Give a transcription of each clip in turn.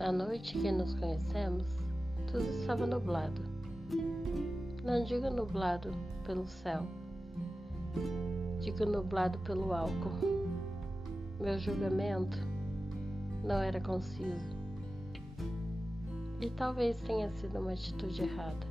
A noite que nos conhecemos, tudo estava nublado. Não digo nublado pelo céu, digo nublado pelo álcool. Meu julgamento não era conciso. E talvez tenha sido uma atitude errada.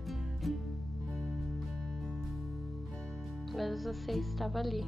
Mas você estava ali.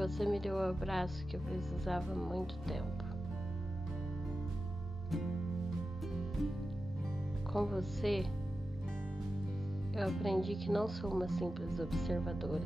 Você me deu o abraço que eu precisava há muito tempo. Com você, eu aprendi que não sou uma simples observadora.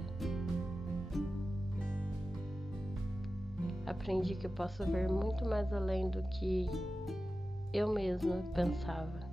Aprendi que eu posso ver muito mais além do que eu mesma pensava.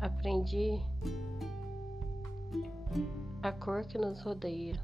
Aprendi a cor que nos rodeia.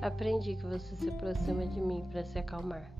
Aprendi que você se aproxima de mim para se acalmar.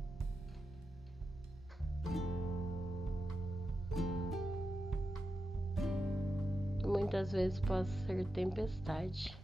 Muitas vezes posso ser tempestade.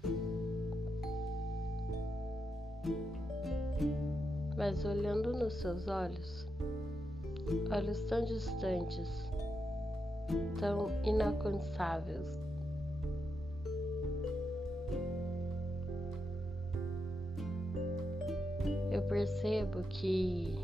Mas olhando nos seus olhos, olhos tão distantes, tão inalcançáveis. Eu percebo que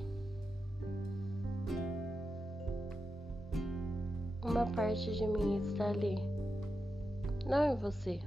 uma parte de mim está ali, não em você,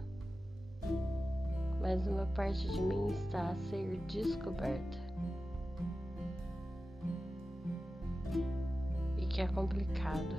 mas uma parte de mim está a ser descoberta. E que é complicado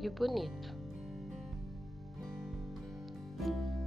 e bonito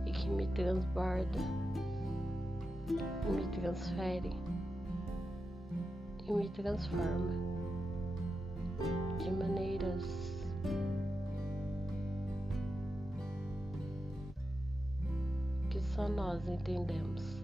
e que me transborda me transfere e me transforma de maneiras que só nós entendemos.